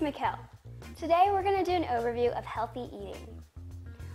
Mikkel. Today we're going to do an overview of healthy eating.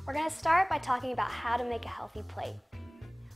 We're going to start by talking about how to make a healthy plate.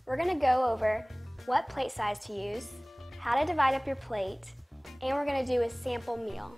We're going to go over what plate size to use, how to divide up your plate, and we're going to do a sample meal.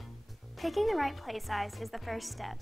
Picking the right plate size is the first step.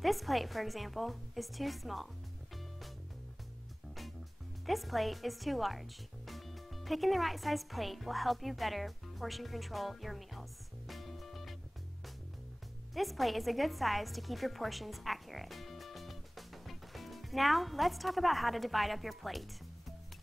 This plate, for example, is too small. This plate is too large. Picking the right size plate will help you better portion control your meals. This plate is a good size to keep your portions accurate. Now, let's talk about how to divide up your plate.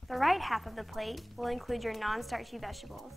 The right half of the plate will include your non-starchy vegetables.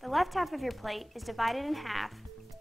The left half of your plate is divided in half,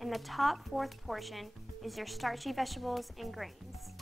and the top fourth portion is your starchy vegetables and grains.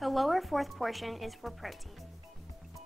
The lower fourth portion is for protein.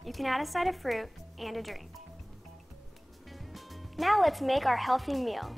You can add a side of fruit and a drink. Now let's make our healthy meal.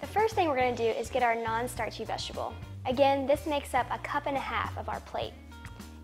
The first thing we're going to do is get our non-starchy vegetable. Again, this makes up a cup and a half of our plate.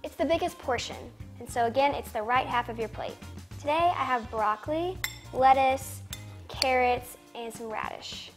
It's the biggest portion, and so again, it's the right half of your plate. Today I have broccoli, lettuce, carrots, and some radish.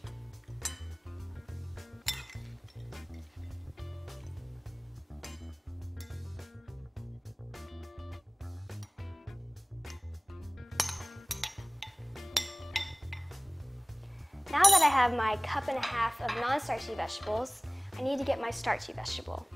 Have my cup and a half of non-starchy vegetables, I need to get my starchy vegetable.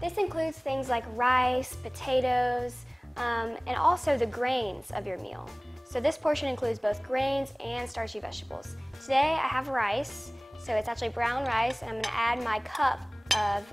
This includes things like rice, potatoes, um, and also the grains of your meal. So this portion includes both grains and starchy vegetables. Today I have rice, so it's actually brown rice, and I'm gonna add my cup of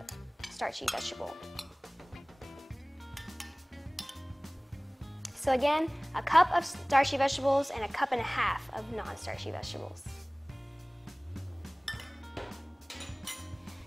starchy vegetable. So again, a cup of starchy vegetables and a cup and a half of non-starchy vegetables.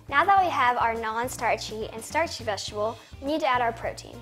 Now that we have our non-starchy and starchy vegetable, we need to add our protein.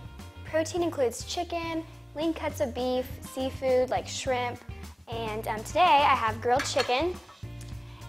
Protein includes chicken, lean cuts of beef, seafood like shrimp, and um, today I have grilled chicken.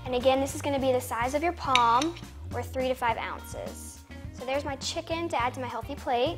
And again, this is gonna be the size of your palm, or three to five ounces. So there's my chicken to add to my healthy plate.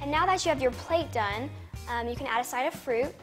And now that you have your plate done, um, you can add a side of fruit.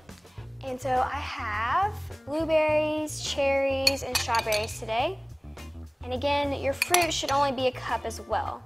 And so I have blueberries, cherries, and strawberries today. And again, your fruit should only be a cup as well.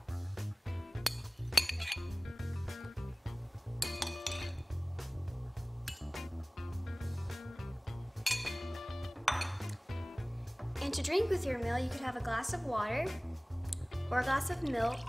And to drink with your meal, you could have a glass of water or a glass of milk,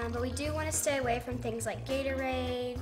um, but we do want to stay away from things like Gatorade,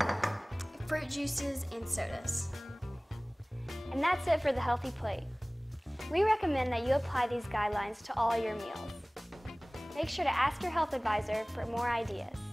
fruit juices, and sodas. And that's it for the healthy plate. We recommend that you apply these guidelines to all your meals. Make sure to ask your health advisor for more ideas.